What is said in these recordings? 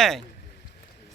день!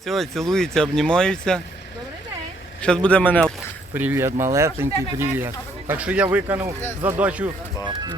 Все, цілуються, обнімаються. Добрий день. Зараз буде мене. Привіт, малесенький, привіт. Так що я виконав задачу,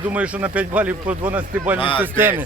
думаю, що на 5 балів по 12 бальній системі.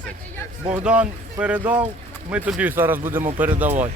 Богдан передав, ми тобі зараз будемо передавати.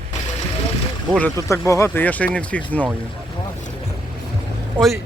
Боже, тут так багато, я ще й не всіх знаю. Ой,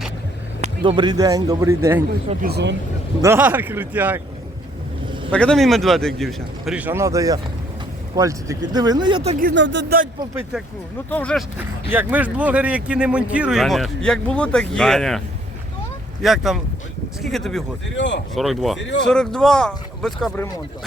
добрий день, добрий день. Да, крутяк. Так а де мій медведик дівся? Гріша, треба я пальці такі. Диви, ну я так і знав, да дать по пицяку. Ну то вже ж, як ми ж блогери, які не монтуємо, Даня. як було, так є. Даня, Як там, скільки тобі год? 42. 42 без капремонту.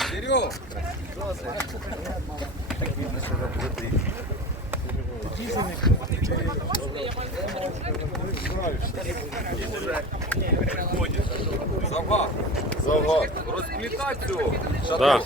Завгад. Розплітай цього. Да.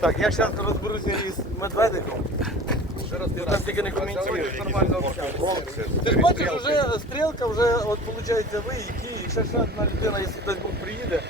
Так, я зараз розберуся із медведиком. Там тільки не коментуєш. Ти ж бачиш, вже стрілка, вже от виходить ви і і ще ще одна людина, якщо хтось Бог приїде,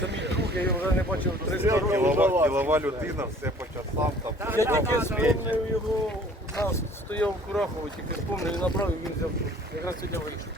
це мій друг, я його вже не бачив 300 років. Ділова, людина, все по часам там. Я тільки спомнив його, у нас стояв в Курахово, тільки спомнив і направив, він взяв. Якраз сьогодні вийшов.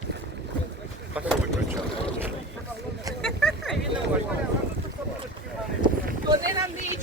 Так що виключати. Один Андрій.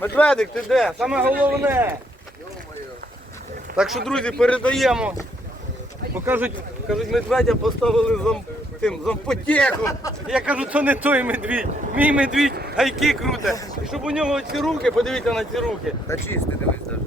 Медведик, ти де? Саме головне. Так що, друзі, передаємо. Бо кажуть, кажуть, медведя поставили зам, тим, зампотєхом. Я кажу, то не той медвідь. Мій медвідь гайки круте. І щоб у нього ці руки, подивіться на ці руки. Та чисти, дивись даже.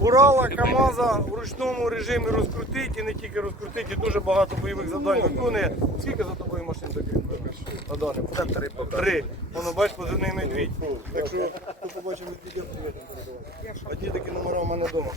Урала, КАМАЗа в ручному режимі розкрутить і не тільки розкрутить, і дуже багато бойових завдань виконує. Скільки за тобою машин закріплено? Даному? Три. Три. Воно бач, позивний медвідь. Так що хто побачив медвідя, привіт передавати. А ті такі номера в мене вдома.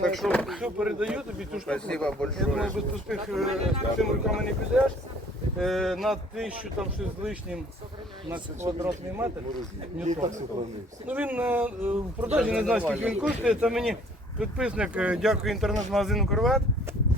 Так що все передаю тобі цю штуку. Спасибо большое. Я думаю, без пустих е, цими руками не підеш. Е, На тисячу там щось з лишнім на квадратний метр. Ньютон. Ну він е, в продажі не знаю, скільки він коштує. Це мені підписник, е, дякую інтернет-магазину Корвет.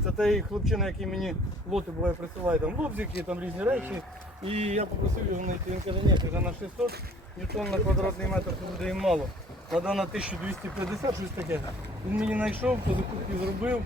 Це той хлопчина, який мені лоти буває присилає там лобзики, там різні речі. І я попросив його знайти. Він каже, ні, каже, на 600 ньютон на квадратний метр це буде їм мало. Треба на 1250, щось таке. Він мені знайшов, то закупки зробив,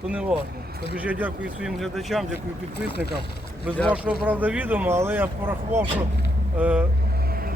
то не важно. Тобі ж я дякую своїм глядачам, дякую підписникам. Без вашого правда відома, але я порахував, що е,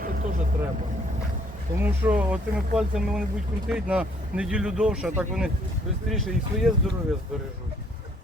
це теж треба. Тому що от тими пальцями вони будуть крутити на неділю довше, а так вони швидше і своє здоров'я збережуть.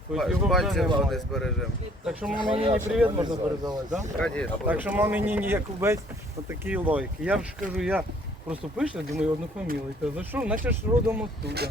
Пальці немає. збережемо. Так що мамі Ніні привіт можна передавати, так? Конечно. Так що мамі Ніні Якубець отакий лайк. Я ж кажу, я просто пишу, думаю, одну фамілію. Кажу, за? Наче ж родом оттуда.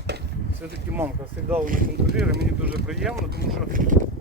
Все-таки мамка завжди вона контролює, мені дуже приємно, тому що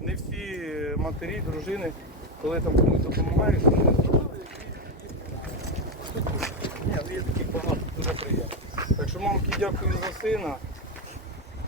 не всі матері, дружини, коли там комусь допомагають, вони не зробили. Ні, ну є таких багато, дуже приємно. Так що мамки дякую за сина.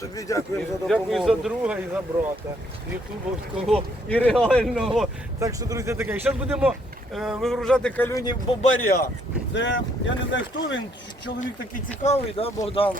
Тобі дякуємо за Дякую за друга і за брата, ютубовського і реального. Так що, друзі, таке. Зараз будемо е, вигружати калюні бобаря. Це, я не знаю, хто він, чоловік такий цікавий, да, Богдан?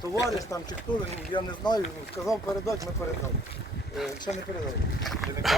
Товариш там чи хто він, я не знаю. Ну, сказав передати, ми передали. Е, ще не передали.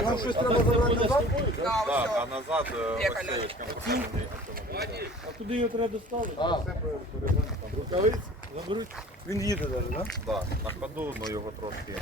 Нам щось треба забрати назад, Так, а назад е, Васильовичка. а туди його треба доставити. Рукавиць заберуть. Він їде далі, так? Так, на ходу, ну його трошки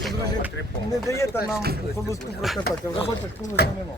що, не даєте нам холосту прокатати, а вже бачиш, коли нема.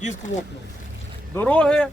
Диск лопнув. Дороги,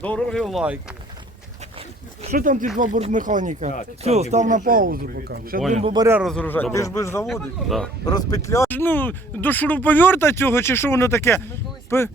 дороги лайк. Що там ті два бортмеханіка? Все, став на паузу поки. Ще будемо бобаря розгружати. Ти ж будеш заводити. Да. Розпетляш. Ну, до шуруповерта цього, чи що воно таке? Руками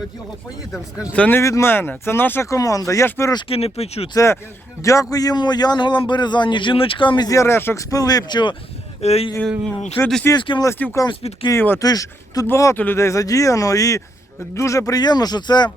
від його поїдемо, скажи. Це не від мене, це наша команда. Я ж пирожки не печу. Це дякуємо Янголам Березані, жіночкам із Ярешок, з Пилипчого, е, е, Феодосіївським ластівкам з-під Києва. Тож тут багато людей задіяно і дуже приємно, що це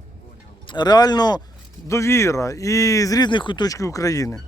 реально довіра і з різних куточків України.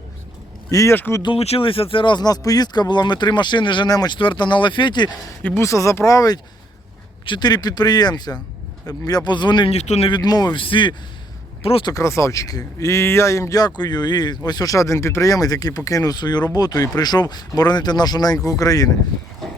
І я ж долучилися цей раз. У нас поїздка була. Ми три машини женемо, четверта на лафеті, і буса заправить. Чотири підприємця. Я подзвонив, ніхто не відмовив, всі просто красавчики. І я їм дякую. І ось ще один підприємець, який покинув свою роботу і прийшов боронити нашу неньку Україну.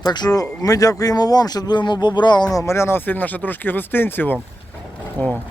Так що ми дякуємо вам, зараз будемо бобра. Воно, Мар'яна Васильівна ще трошки гостинців вам. О.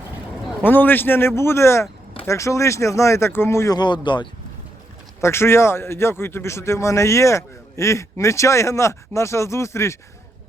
Воно лишнє не буде. Якщо лишнє, знаєте, кому його віддати. Так що я дякую тобі, що ти в мене є. І нечаяна наша зустріч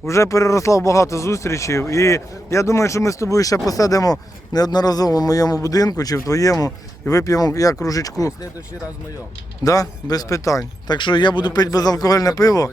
вже переросла в багато зустрічей. І я думаю, що ми з тобою ще посидимо неодноразово в моєму будинку чи в твоєму і вип'ємо я кружечку. Следующий раз моем. Да? Без питань. Так що я буду пити безалкогольне пиво,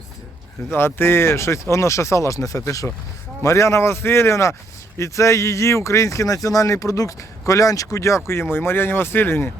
а ти щось, воно ще сало ж несе, ти що? Мар'яна Васильівна, і це її український національний продукт. Колянчику дякуємо і Мар'яні Васильівні.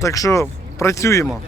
Так що працюємо.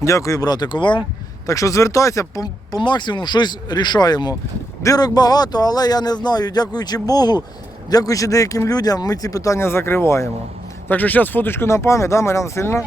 Дякую, братику, вам. Так що звертайся, по, по максимуму щось рішаємо. Дирок багато, але я не знаю. Дякуючи Богу, дякуючи деяким людям, ми ці питання закриваємо. Так що зараз фоточку на пам'ять, да, Мар'яна Васильівна?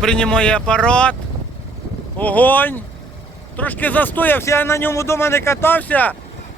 Приймає апарат, огонь. Трошки застоявся, я на ньому вдома не катався.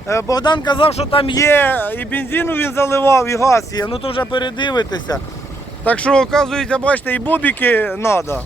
Е, Богдан казав, що там є і бензину він заливав, і газ є. Ну то вже передивитися. Так що, оказується, бачите, і бобіки треба.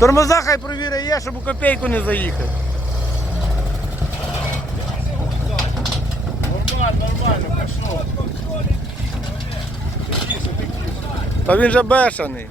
Тормоза хай провіряє, є, щоб у копійку не заїхати. Нормально, нормально, пішов. Та він же бешений.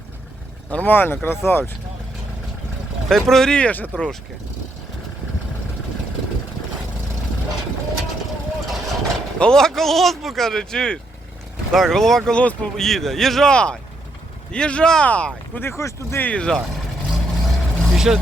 Нормально, красавчик. Та й прогріє ще трошки. Голова колгоспу каже, чуєш? Так, голова колгоспу їде. Їжджай! Їжджай! Куди хочеш, туди їжджай. І ще...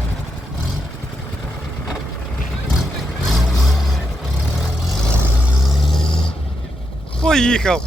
Поїхав.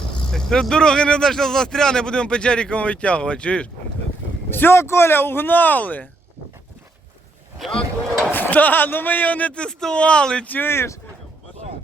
Дороги не знаєш, що застряне, будемо печеріком витягувати, чуєш? Все, Коля, угнали. Дякую. Та, ну ми його не тестували, чуєш?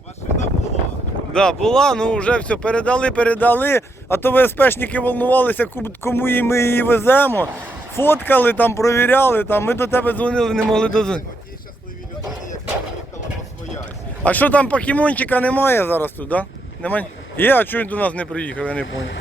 Машина була. Да, була, ну вже все, передали, передали. А то ВСПшники волнувалися, кому ми її веземо. Фоткали там, провіряли, там. ми до тебе дзвонили, не могли дозвонити. Ті щасливі людини, яка приїхала по своясі. А що там покемончика немає зараз тут, да? Немає? Є, а чого він до нас не приїхав, я не зрозумів.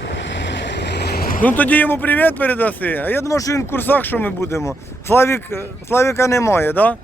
Ну тоді йому привіт передаси. А я думав, що він в курсах, що ми будемо. Славік, е, Славіка немає? Да?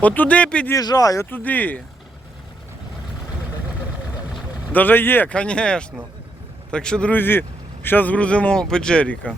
Отуди під'їжджай, отуди. Даже є, звісно. Так що, друзі, зараз грузимо Педжеріка.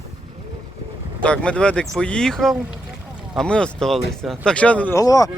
Так, медведик поїхав, а ми залишилися. Так, зараз голова.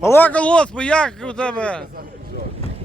Голова колоспу, як у тебе?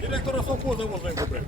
Директора совхоза можна купити.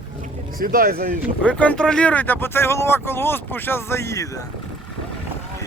Сідай, заїжджай. Ви контролюєте, бо цей голова колгоспу зараз заїде.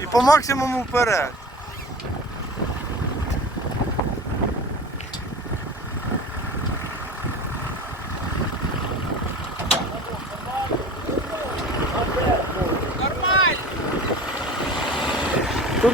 І по максимуму вперед.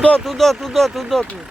Туда, туда, туда, туда. туда.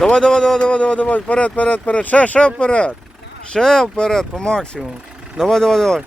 Давай, давай, давай, давай, давай, давай, вперед, вперед, вперед. Ще, ще вперед. Ще вперед по максимуму. Давай, давай, давай.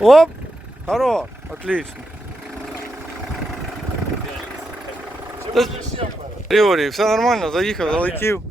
Оп! Хорош, отлично. Григорій, все нормально, заїхав, залетів.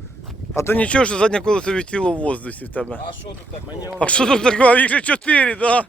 А то нічого, що заднє колесо вітіло в воздусі в тебе. А що тут таке? А що тут такого? Їх же чотири, да?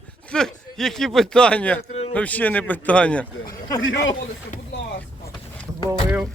Які питання? Взагалі не питання. Зловив.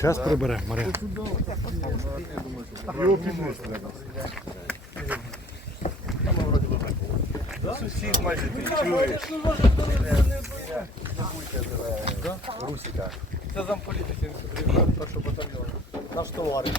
Зараз приберемо, Марія. Сусід майже ти чуєш. Русіка. Це замполіти 71 батальйону. Наш товариш.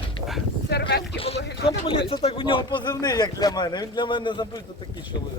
Серветки вологі не це так у нього позивний, як для мене. Він для мене то такий чоловік.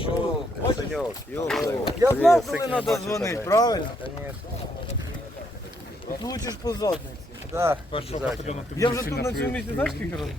Що? Бачиш? Я знав, коли треба дзвонити, правильно? Получиш по задниці. Да. Я вже тут на цьому місці знаєш скільки разів?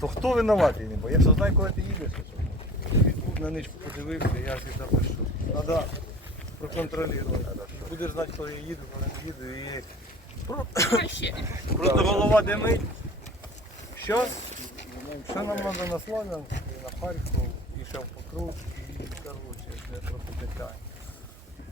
То хто винуватий? не бо Я що знаю, коли ти їдеш. На ничку подивився, я завжди пишу. Треба проконтролювати. Будеш знати, коли я їду, коли не їду. І... Просто голова димить. Що? Що нам треба на Славянськ, і на Харків, і ще в Покров, і коротше, це трохи питання.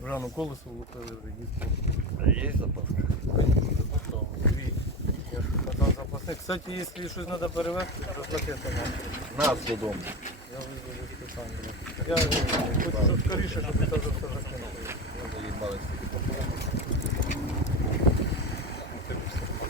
Вже ну колесо влупили вже їздили. Є запас. Дві. Я ж казав запасник. Кстати, якщо щось треба перевезти, то пакета нам. Нас додому. Я вивезу без питань. Я хочу скоріше, щоб це вже все закинути.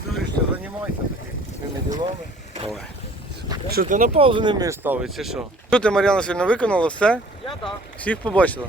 Все лишнє займайся тоді. Не своїми ділами. Давай. Що, ти на паузу не вмієш ставити, чи що? Що ти, Мар'яна Васильівна, виконала все? Я так. Всіх побачила?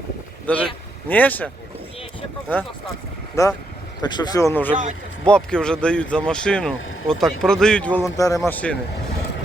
Даже... Ні ще? Ні, ще А? просто стався. Да? Так що все, воно вже бабки вже дають за машину. Отак продають волонтери машини.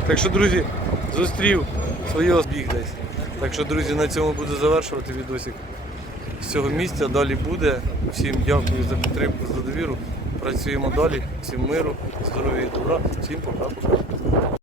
Так що, друзі, зустрів свого збіг десь. Так що, друзі, на цьому буду завершувати відосик з цього місця. Далі буде. Всім дякую за підтримку, за довіру. Працюємо далі. Всім миру, здоров'я і добра. Всім пока-пока.